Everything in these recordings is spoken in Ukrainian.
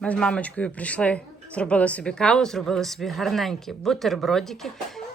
Ми з мамочкою прийшли, зробили собі каву, зробили собі гарненькі бутербродики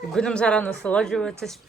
і будемо зараз насолоджуватись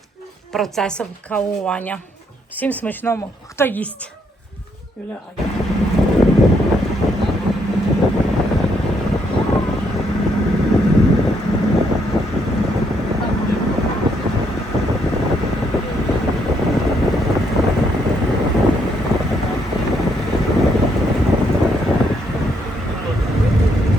процесом кавування. Всім смачному, хто їсть. Юля,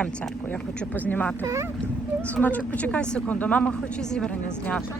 Дам, в церкву, я хочу познімати. Суночок, почекай секунду, мама хоче зібрання зняти.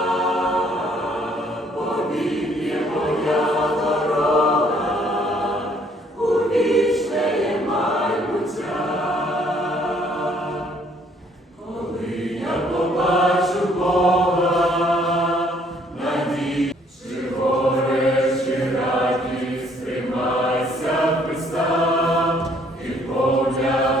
Йдемо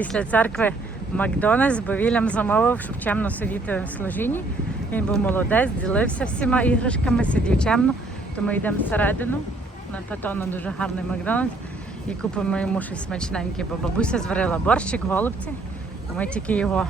після церкви Макдональдс, бо Вільям замовив, щоб чемно сидіти в служінні. Він був молодець, ділився всіма іграшками, сидів чемно. То ми йдемо всередину. На патону дуже гарний Макдональдс. І купимо йому щось смачненьке, бо бабуся зварила борщик, голубці. Ми тільки його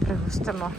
пригостимо.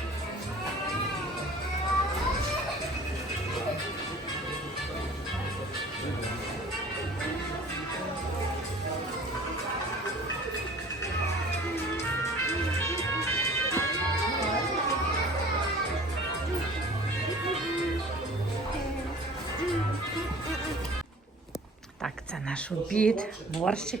Обід, борщик,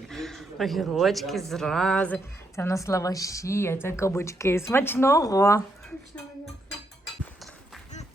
огірочки, зрази. Це в нас лаваші, це кабачки. Смачного!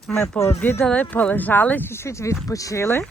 Ми пообідали, полежали чуть-чуть, відпочили.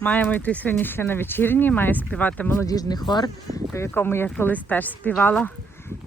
Маємо йти сьогодні ще на вечірній, має співати молодіжний хор, в якому я колись теж співала.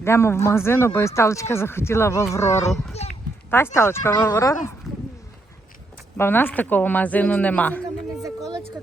Йдемо в магазин, бо Сталочка захотіла в Аврору. Та Сталочка в Аврору? Бо в нас такого магазину нема. Це мене заколочка,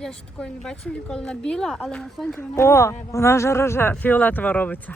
я ж такої не бачу ніколи вона біла, але на сонці вона О, рожева. вона вже роже, фіолетова робиться.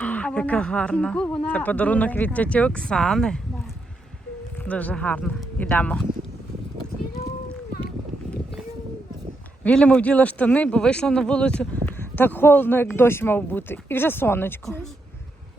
А Яка вона гарна. кінку вона Це подарунок від біленька. тіті Оксани. Да. Дуже гарно. Йдемо. Вільяму вділа штани, бо вийшла на вулицю так холодно, як дощ мав бути. І вже сонечко.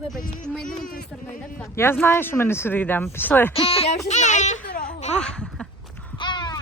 Вибач, ми йдемо тією стороною, так. Я знаю, що ми не сюди йдемо. Пішли. Я вже знаю цю дорогу.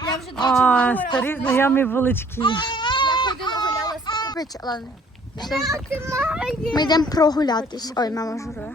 Я вже двічі А, старі знайомі вулички. Я ходила, гуляла з Вибач, ладно. Ми йдемо прогулятись. Ой, мама журе.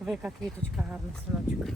Вика квіточка гарна, синочок.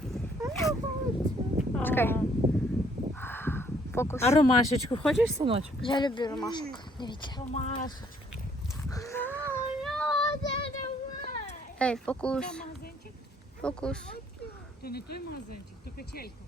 Чекай. Фокус. А ромашечку хочеш, синочок? Я люблю ромашок. Дивіться. Ромашечку. Ей, фокус. Фокус. То не той магазинчик, то качелька.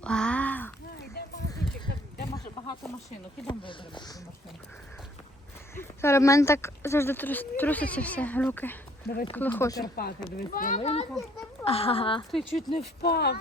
Вау. Йде магазинчик, де багато машинок. Ідемо виберемо цю машину. Зараз в мене так завжди трус- трусяться все, руки. Давай Коли тут хочу. Карпати, дивись, ялинку. Ага. Ти чуть не впав.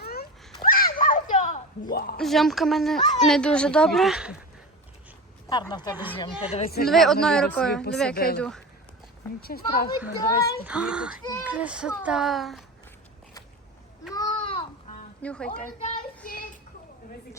Вау. Зйомка в мене не дуже добра. Гарна в тебе зйомка, дивись. як Диви гарно одною рукою. Диви, як я посадили. йду. Нічого страшного, дивись, квіточки. Красота. Нюхайте.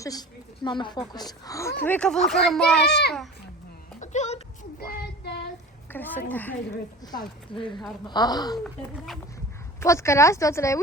Щось, мами, фокус. О, Диви, яка велика ромашка. Красота. Так, дивись, гарно. Фотка, раз, два, три.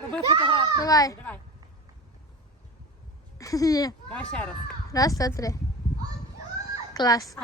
Роби фотографію. Давай. Давай, ще раз. Раз, два, три. Клас.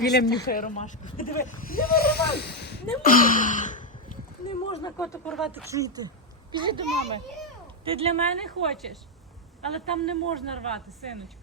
Вільям нюхає ромашку. Диви, не виривай, не можна. Не можна коту порвати квіти. Біжи до мами. Ти для мене хочеш, але там не можна рвати, синочка.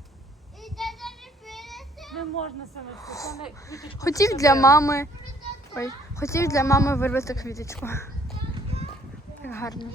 Не можна, синочку. Хотів для мами. Ой, хотів для мами вирвати квіточку. Так гарно.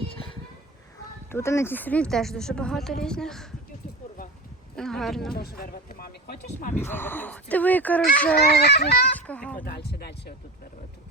Тут на цій стороні теж дуже багато різних. Гарно. Вирвати мамі. Хочеш мамі вирвати? Диви, яка рожева квіточка Тако гарна. далі, далі отут вирвати. Тут.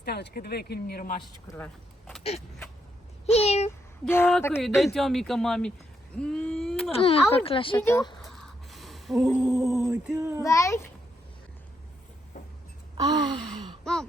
Стелочка, диви, як він мені ромашечку рве. Дякую, дай тьоміка мамі. Муа. М, Яка красота. О, так. Мам,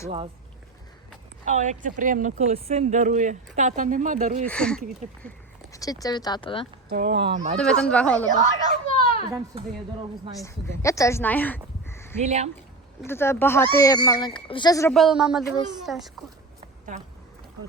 Клас. О, як це приємно, коли син дарує. Тата нема, дарує син квіточки. вчиться від тата, да? Бачиш. Диви, там два голуба. Ідемо сюди, я дорогу знаю сюди. Я теж знаю. Вільям? Тут багато є маленьких. Вже зробила мама дивись стежку. Так.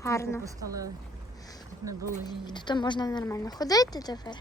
Гарно. Поставили. Не було її. Тут можна нормально ходити тепер.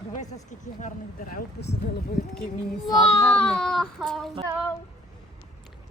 Дивися, скільки гарних дерев посадили, буде такий міні-сад гарний.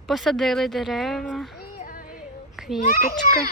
Посадили дерева, квіточки.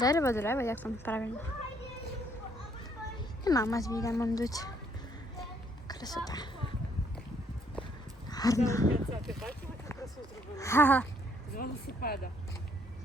Дерево, дерева, як там правильно. І мама з відом йдуть. Красота. Гарно. Ха-ха. З велосипеда.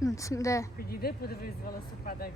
Ну, це Де? Підійди, подивись з велосипеда. як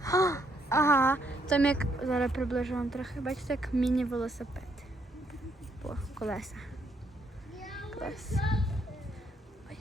Ага, там як зараз приближу вам трохи, бачите, як міні-велосипед. По колеса. Клас. Ой.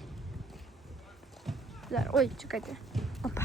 Зараз. Ой, чекайте. Опа.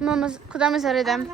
Мама, з- куди ми зараз йдемо?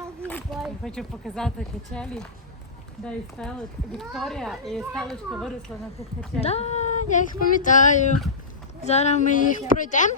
Я хочу показати качелі, де і Стелич, Вікторія і Стелечка виросла на тих качелях. Да, я їх пам'ятаю. Зараз ми їх пройдемо.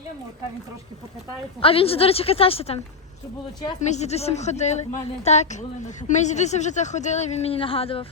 Вільяму, він трошки покатається. А він же, до речі, катався там. Щоб було чесно, Ми з дідусем троє ходили. діток в мене Так. були на тих Ми з дідусем вже так ходили, він мені нагадував.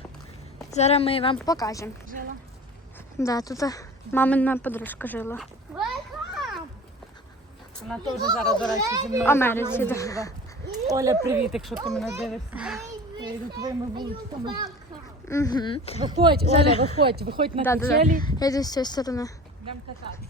Зараз ми вам покажемо. Жила. Да, тут мамина подружка жила. Вона теж зараз, до речі, зі мною Америці, да. живе. Оля, привіт, якщо ти мене дивишся. Я йду твоїми вуличками. Угу. Виходь, Оля, виходь, виходь на Да, да, да. качелі. Я йду з цієї сторони. Йдемо кататися.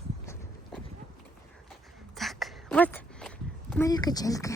Так, от мої качельки.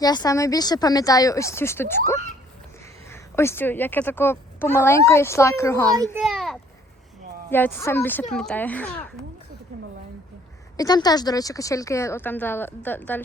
Я саме більше пам'ятаю ось цю штучку. Ось цю, як я тако помаленьку йшла кругом. Я це саме більше пам'ятаю. І там теж, до речі, качельки є отам далі. далі.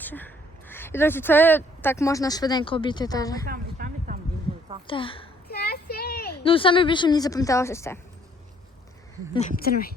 І, до речі, це так можна швиденько обійти теж. І там, і там, і там дуже. Так. Так. Ну, саме більше мені запам'яталося це. Не, тримай.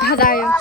Згадаю.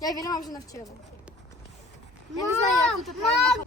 Я Вільяма вже навчила. Я не знаю, як тут правильно.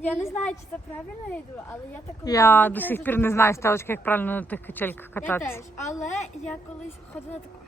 Я не знаю, чи це правильно я йду, але я такого. Я до сих пір не знаю, Стелочка, як правильно на тих качельках Я кататися. теж, але я колись ходила тако.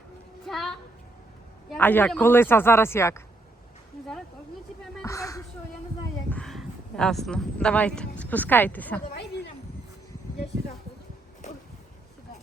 Я А як колись, а зараз як? Ну, зараз теж. Ну, типу, я маю на увазі, що я не знаю, як. Ясно. Давайте, спускайтеся. Давай, Вільям. Я сюди хочу. О, Сюди.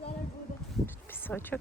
Зараз буде. Пісочок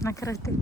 накритий.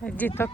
Діток.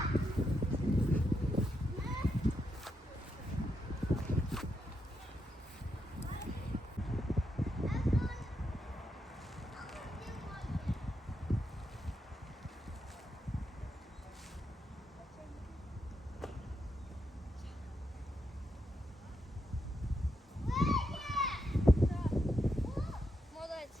Молодець.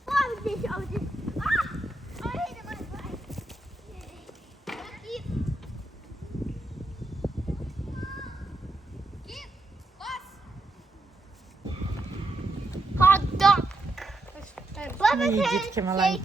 Мої дітки маленькі.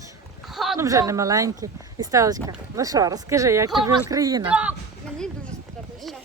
Ну вже не маленькі. І Стелочка, ну що, розкажи, як тобі Україна? Мені дуже сподобалося.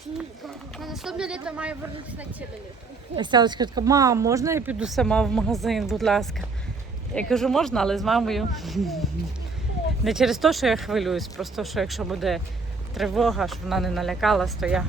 На наступне літо маю вернутися на ціле літо. І Стелочка така, мам, можна я піду сама в магазин, будь ласка. Я кажу, можна, але з мамою. Не через те, що я хвилююсь, просто що якщо буде тривога, щоб вона не налякалась, то я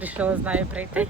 вирішила з нею прийти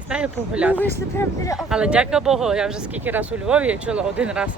і з нею погуляти. біля Але дяка Богу, я вже скільки раз у Львові я чула один раз.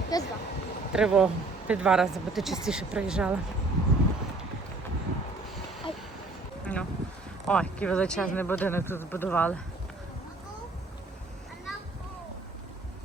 Тривогу. Ти два рази, бо ти частіше приїжджала. Ну. Ой, який величезний будинок тут збудували.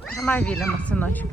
Тримай вільямо, синочок.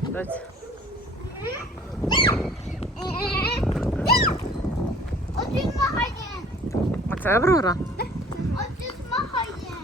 Один магазин. Оце Аврора? Один магазин.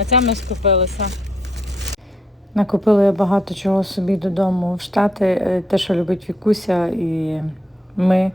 Оце ми скупилися. Накупили я багато чого собі додому в Штати, е, те, що любить Вікуся, і ми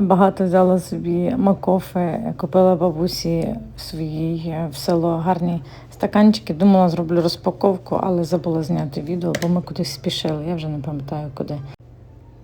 багато взяла собі макофи, купила бабусі своїй е, в село гарні стаканчики. Думала, зроблю розпаковку, але забула зняти відео, бо ми кудись спішили. Я вже не пам'ятаю куди.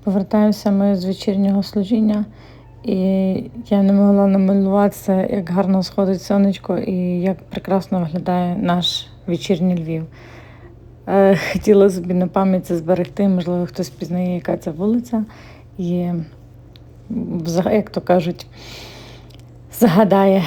Повертаємося ми з вечірнього служіння, і я не могла намалюватися, як гарно сходить сонечко і як прекрасно виглядає наш вечірній Львів. Е, Хотіла собі на пам'ять це зберегти, можливо, хтось пізнає, яка це вулиця. І, як то кажуть, згадає,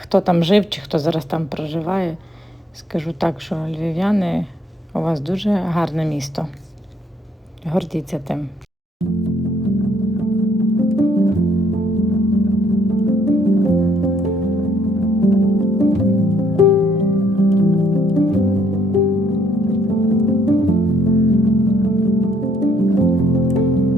хто там жив чи хто зараз там проживає. Скажу так, що львів'яни, у вас дуже гарне місто. Гордіться тим.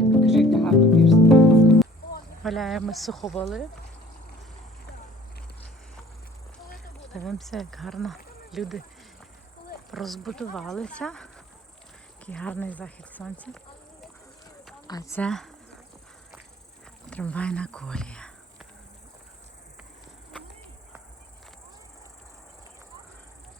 Давай, попий спрайт, покажи, як ти гарно спрайт. Валяємо суховоли. Дивимося, як гарно люди розбудувалися. Який гарний захід сонця. А це трамвайна колія.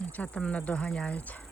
Дівчата мене доганяють.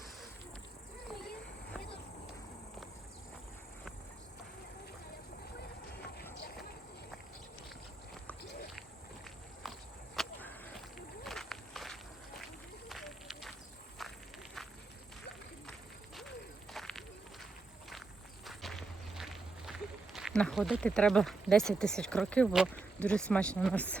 Находити треба 10 тисяч кроків, бо дуже смачно нас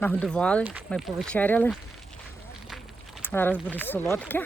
нагодували. Ми повечеряли. Зараз буде солодке.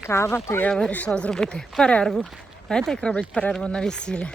Кава, то я вирішила зробити перерву. Знаєте, як роблять перерву на весіллі?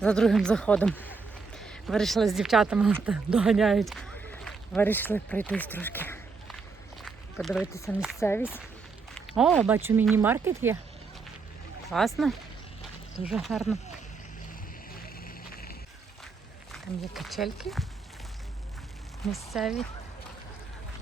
За другим заходом. Вирішила з дівчатами та доганяють. Вирішили пройтись трошки. Подивитися місцевість. О, бачу, міні-маркет є. Класно. Дуже гарно. Там є качельки місцеві.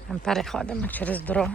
Там переходимо через дорогу.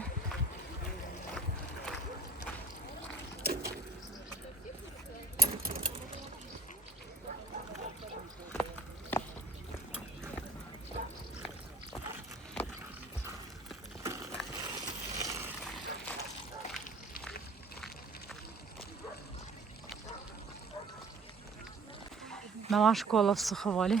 Школа в Суховолі.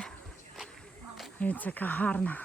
Дивіться, яка гарна.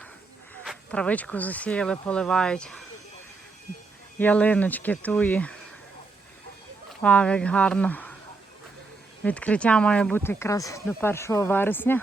Травичку засіяли, поливають. Ялиночки туї. Вау, як гарно. Відкриття має бути якраз до 1 вересня.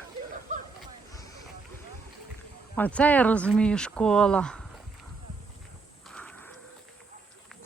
Оце я розумію школа.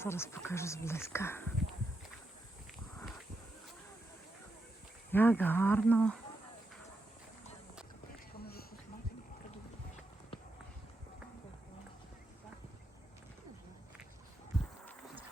Зараз покажу зблизька. Як гарно.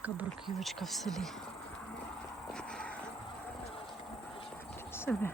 Така бруківочка в селі. Собі.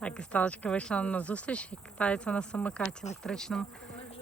Так, і сталочка вийшла на зустріч і катається на самокаті електричному.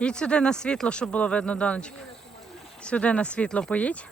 Їдь сюди на світло, щоб було видно, донечка. Сюди на світло поїдь.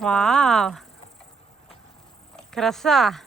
Вау! Краса!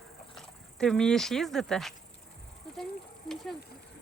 Ти вмієш їздити? Там нічого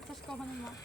важкого немає.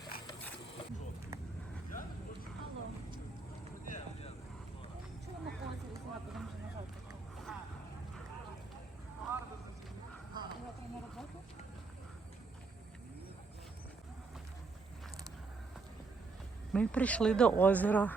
Ми прийшли до озера.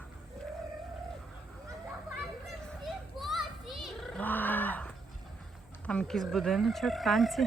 Вау! Там якийсь будиночок, танці.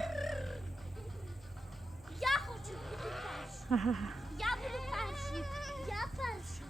Я хочу бути першим. Я буду перший. Я перша.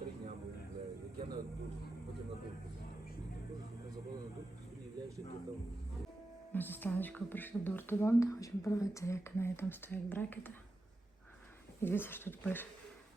три дня я на потім на. Ми з Станочкою прийшли до ортодонта, хочемо подивитися, як в неї там стоять брекети. Дивіться, що тут пише.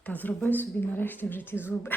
Та зроби собі нарешті в житті зуби.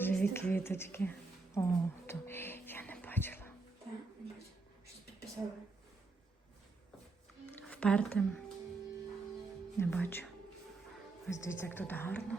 Живі квіточки. О, то я не бачила. Так, не бачу. Щось підписали. Впертим. Не бачу. Ось дивіться, як тут гарно.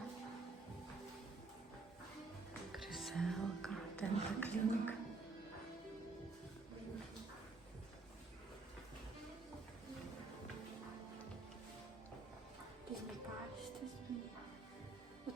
Кріселка, тента клінік.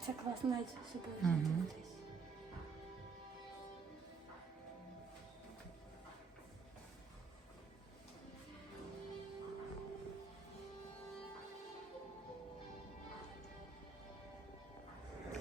Оце класно навіть з собою Мгм. взяти кудись.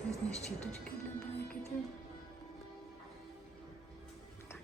Різні щіточки для брекетів. Так,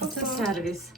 Це. Це сервіс.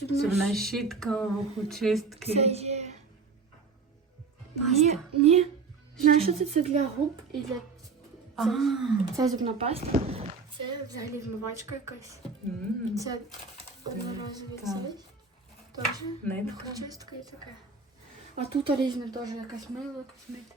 Зубна щітка, вухочистки. Це є. Паста. Ні, ні. Знаєш, що це? Це для губ і для. А, Це зубна паста. Це взагалі вмивачка якась. Це одноразовий цей. Теж. Нитка. І таке. А тут різне теж якась мило, якась мить.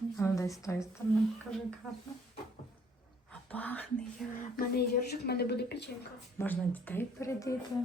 А ну, десь з тої сторони покажи як гарно. А пахне як. У мене є йоржик, в мене буде печенька. Можна дітей передіти.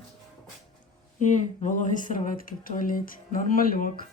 І вологі серветки в туалеті. Нормальок.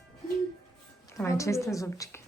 Давай, чисти зубчики.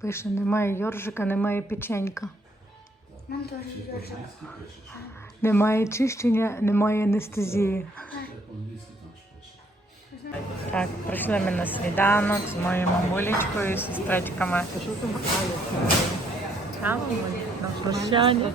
Пише, немає йоржика, немає печенька. Мене теж йоржик. Немає чищення, немає анестезії. Так, прийшли ми на сніданок з моєю мамулечкою, сестричками. На прощання.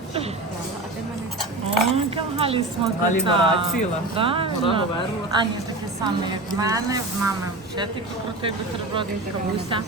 Смакота. Ціла. Ані такі самі, як в мене. В мами ще такий крутий бутерброд, як кавуся.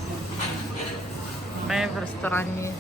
Ми в ресторані.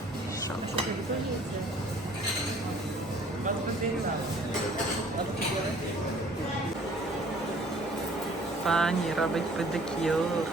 Пані робить педикюр.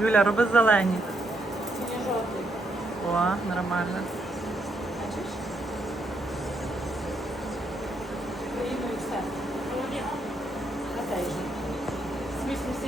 Юля, роби зелені. О, нормально.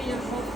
Це